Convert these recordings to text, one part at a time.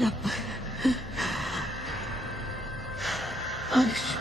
Yapma. Hayır.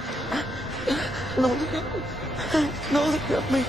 Ne olur yapma. Ne olur yapmayın.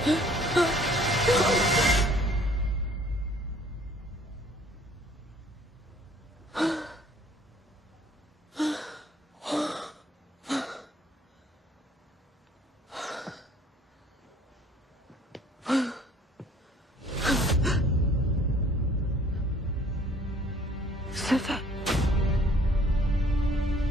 Sefer.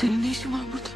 Senin ne işin var burada?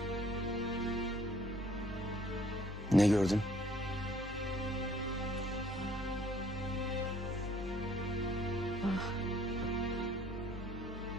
Ne gördün?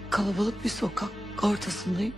Kalabalık bir sokak ortasındayım.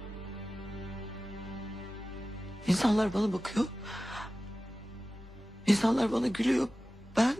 İnsanlar bana bakıyor. İnsanlar bana gülüyor. Ben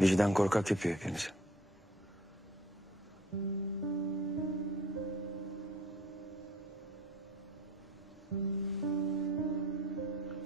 Vicdan korkak yapıyor hepimizi.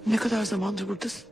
Ne kadar zamandır buradasın?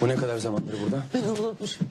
Bu ne kadar zamandır burada? Ben unutmuşum.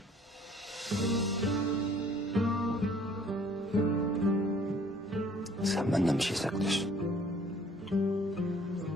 Sen benden bir şey saklıyorsun.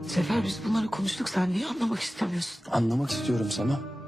Sefer biz bunları konuştuk. Sen niye anlamak istemiyorsun? Anlamak istiyorum Sema.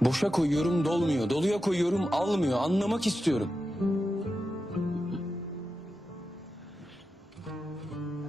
Boşa koyuyorum dolmuyor. Doluya koyuyorum almıyor. Anlamak istiyorum.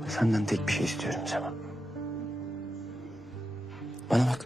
Senden tek bir şey istiyorum Sema. Bana bak.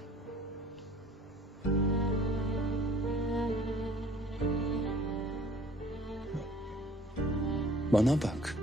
Bana bak.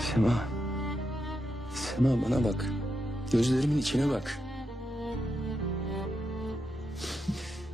Sema. Sema bana bak. Gözlerimin içine bak.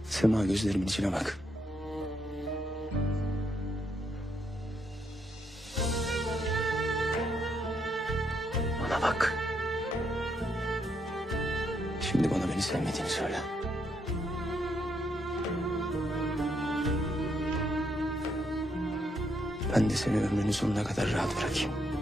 Sema gözlerimin içine bak. Bana bak. Şimdi bana beni sevmediğini söyle. Ben de seni ömrünün sonuna kadar rahat bırakayım.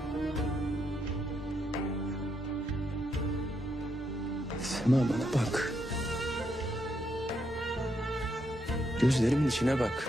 Sema bana bak. Gözlerimin içine bak.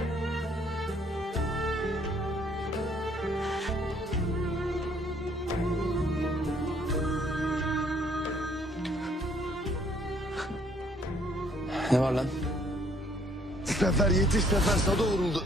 Ne var lan? Sefer yetiş sefer Sado vuruldu.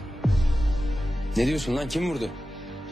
Ne diyorsun lan? Kim vurdu?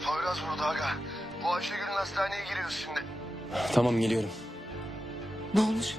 Poyraz vurdu aga. Bu Ayşegül'ün hastaneye giriyoruz şimdi. Tamam geliyorum. Ne olmuş?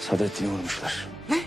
Sadrettin'i vurmuşlar. Ne?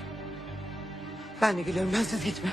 Ben de geliyorum. Ben siz gitme.